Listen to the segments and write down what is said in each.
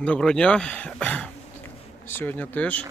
Доброго дня. Сьогодні теж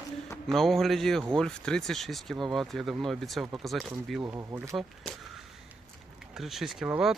на огляді гольф 36 кВт. Я давно обіцяв показати вам білого гольфа. 36 кВт,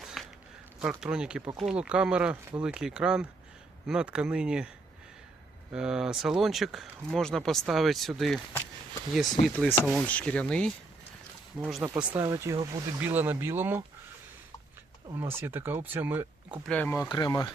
парктроніки по колу, камера, великий екран, на тканині е, салончик можна поставити сюди. Є світлий салон шкіряний. Можна поставити його буде біле на білому. У нас є така опція, ми купляємо окремо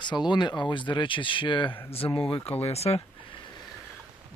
салони, а ось, до речі, ще зимові колеса.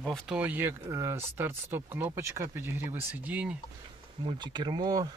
В авто є е, старт-стоп кнопочка, підігріви сидінь, мультикермо,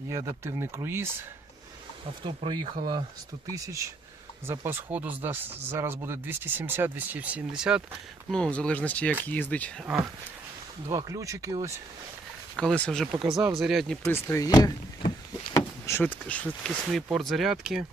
є адаптивний круїз. Авто проїхало 100 тисяч. Запас ходу зараз буде 270-270, ну, в залежності як їздить. А, два ключики ось. Колеса вже показав, зарядні пристрої є. Швидк- швидкісний порт зарядки.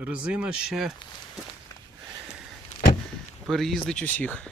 Резина ще переїздить усіх.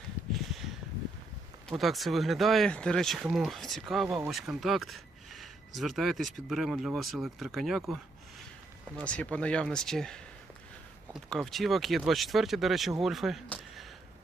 Отак це виглядає. До речі, кому цікаво, ось контакт. Звертайтесь, підберемо для вас електроконяку. У нас є по наявності кубка автівок, є 24-ті, до речі, гольфи.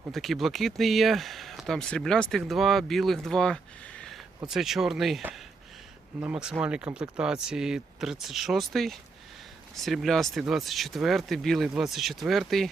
Отакий блакитний є. Там сріблястих два, білих два. Оце чорний на максимальній комплектації 36-й. Сріблястий 24, білий 24,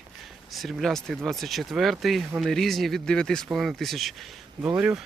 сріблястий 24. Вони різні від 9,5 тисяч доларів.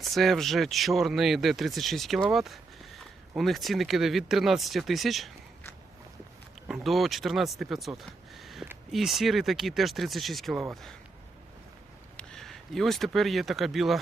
Це вже чорний йде 36 кВт. У них цінник іде від 13 тисяч до 14 500. І сірий такий теж 36 кВт. І ось тепер є така біла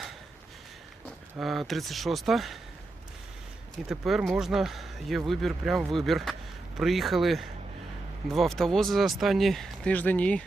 е, 36. І тепер можна, є вибір, прям вибір. Приїхали два автовози за останній тиждень і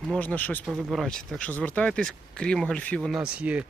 можна щось повибирати. Так що звертайтесь, крім гольфів, у нас є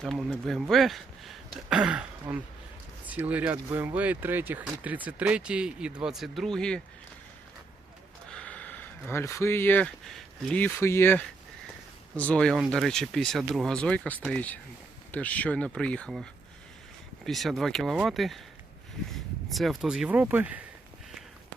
там вони BMW. Он цілий ряд BMW, третіх, і 33, і 22. Гольфи є, ліфи є. Зоя, он, до речі, 52 Зойка стоїть. Теж щойно приїхала. 52 кВт. Це авто з Європи.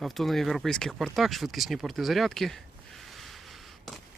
Авто на європейських портах, швидкісні порти зарядки.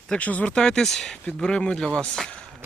Так що звертайтесь, підберемо для вас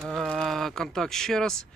е, контакт ще раз.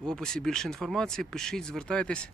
В описі більше інформації. Пишіть, звертайтесь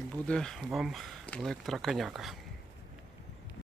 і буде вам електроконяка.